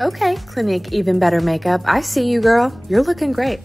Okay, Clinique Even Better Makeup. I see you, girl. You're looking great.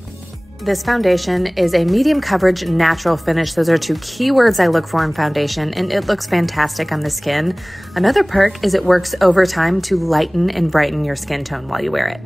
This foundation is a medium coverage natural finish. Those are two keywords I look for in foundation, and it looks fantastic on the skin. Another perk is it works over time to lighten and brighten your skin tone while you wear it.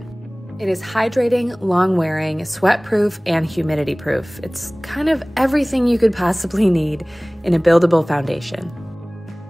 It is hydrating, long wearing, sweat proof, and humidity proof. It's kind of everything you could possibly need in a buildable foundation.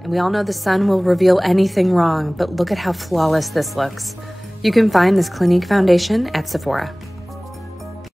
And we all know the sun will reveal anything wrong, but look at how flawless this looks. You can find this Clinique foundation at Sephora.